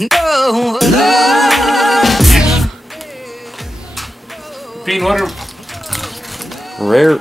no Bean, what are Rare.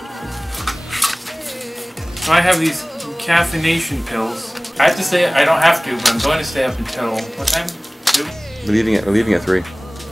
I have these caffeination pills. I have to say, I don't have to, but I'm going to stay up until what time? Two. We're leaving at we're leaving at three.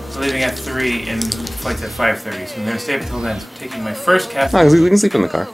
So leaving at three and flight's at 5:30. So I'm going to stay up until then. So I'm taking my first No, caffeine. we we can sleep in the car.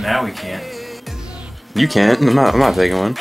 Now we can't. You can't. I'm not. I'm not taking one.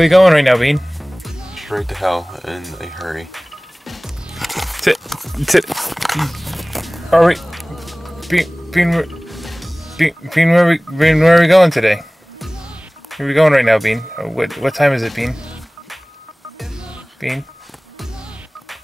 We? Where are we going right now, Bean? Straight to hell in a hurry. T- t- are we? Bean, Bean, Bean, Bean, where are we? Bean, where are we going today? Where are we going right now, Bean? Uh, What? What time is it, Bean? Bean.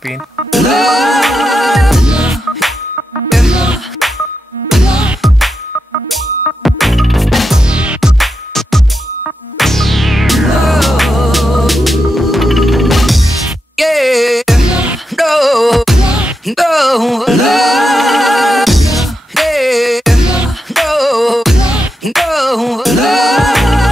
Bean.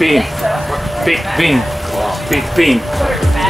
Bean. Bean. Bean. Bean. Bean.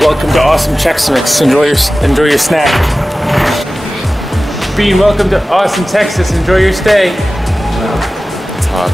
Welcome to Awesome Chex Mix. Enjoy your enjoy your snack. Bean, welcome to Austin, Texas. Enjoy your stay. It's hot.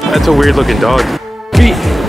That's a weird looking dog. Bean.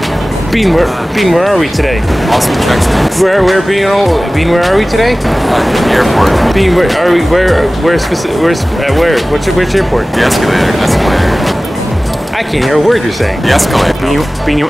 Bean, where Bean, where are we today? Awesome checks. Where where Bean? Oh, Bean, where are we today? Uh, the airport. Bean, where are we? Where where specific? Where's uh, where? What's your which airport? The escalator. Escalator. I can't hear a word you're saying. The escalator. Bean, you, Bean, you,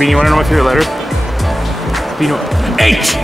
Bean, you want to know my favorite letter? Bean, H.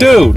Dude.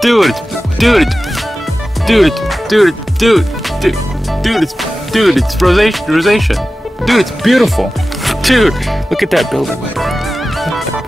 Dude, it's, dude, it's, dude, it's, dude, it's, dude, dude, dude, it's, dude, it's rosacea, rosacea. Dude, it's beautiful. Dude, look at that building. Look at that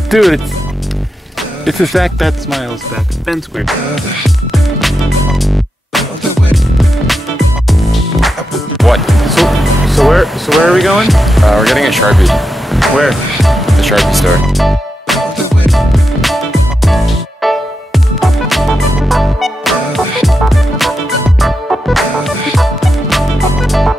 building. Dude, it's, it's exact that smiles back. Ben Square. What? So, so where, so where are we going? Uh, we're getting a sharpie. Where? The sharpie store.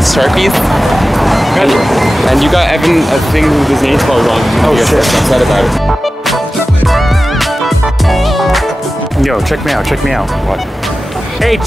Got sharpies. And, and you got Evan a thing with his name spelled wrong. Oh shit. Upset about it. Yo, check me out, check me out. What? H.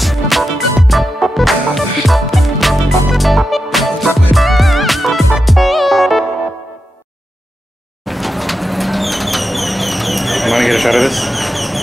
You want to get a shot of this?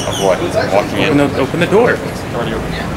Of what? Walking in. Open the, open the door. Already open.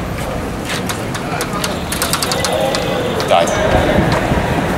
Die.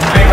Hey,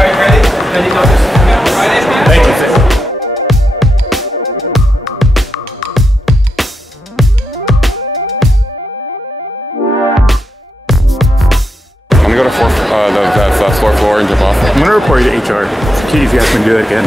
I'm gonna go to fourth, uh, the, the, the floor floor and jump off. I'm gonna report you to HR. Key, if you ask me to do that again.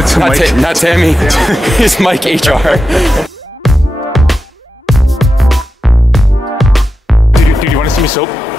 It's Not, Mike. Ta- not Tammy. it's Mike HR. Dude, dude, you want to see me soap?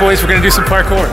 Boys. We're gonna do some parkour.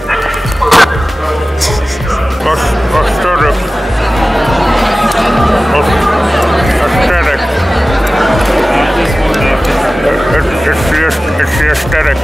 It's the, it's the aesthetic.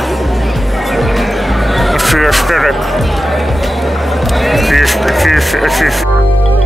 It's the aesthetic. It's the, it's it's the, It's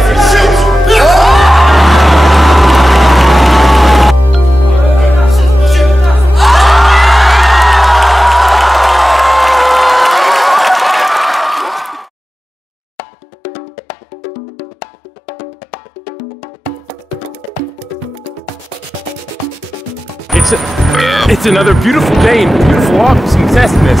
it's another beautiful day in beautiful awesomeness.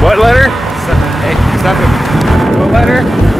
What letter? Hey, seven. What letter?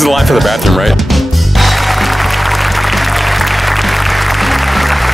Is the line for the bathroom, right?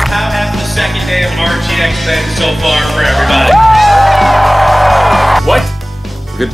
How has the second day of RTX been so far for everybody? What? Good.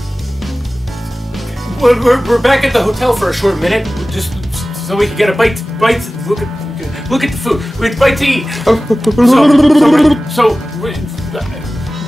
We're, we're, we're back at the hotel for a short minute, just so we can get a bite. Bite. Look at look at the food. We had bite to eat. So, so, so we-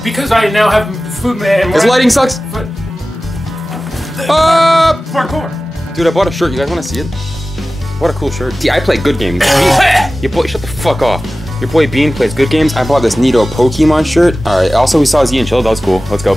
because I now have food and This lighting sucks. But- Uh, parkour. Dude, I bought a shirt. You guys want to see it? What a cool shirt. See, I play good games. Your boy, shut the fuck off. Your boy Bean plays good games. I bought this Nito Pokemon shirt. All right. Also, we saw Z and Chill. That was cool. Let's go.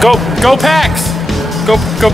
Go go packs. Go go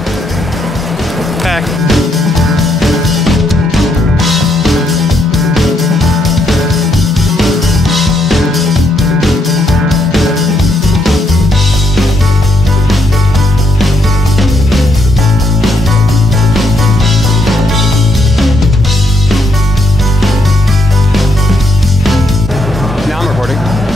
pack.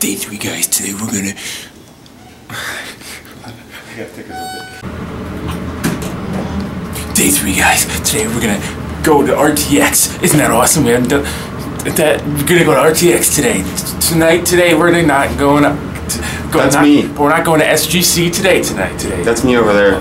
Day three, guys. Today we're gonna. I got tickets a. Day three, guys. Today we're gonna go to RTX. Isn't that awesome, man? The- That we're gonna go to RTX today. Tonight, today we're not going up. Go, That's not, me. But we're not going to SGC today. Tonight, today. That's me over there.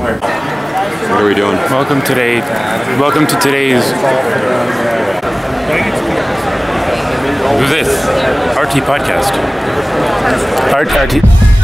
Where? What are we doing? Welcome today. Welcome to today's. This? RT podcast. Art, RT.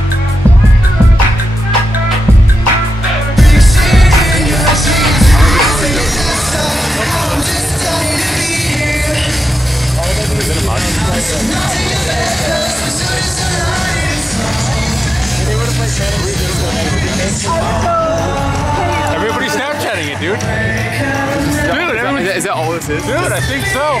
Dude, is that, is that all this is? Dude, I think so.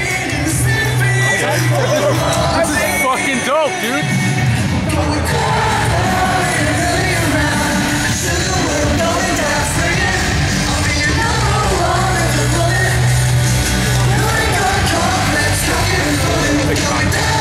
this is fucking dope, dude. Like,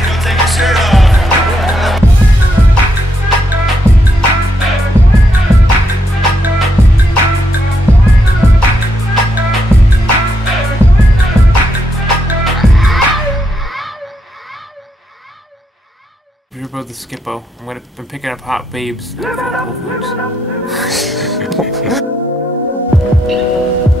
hot babes.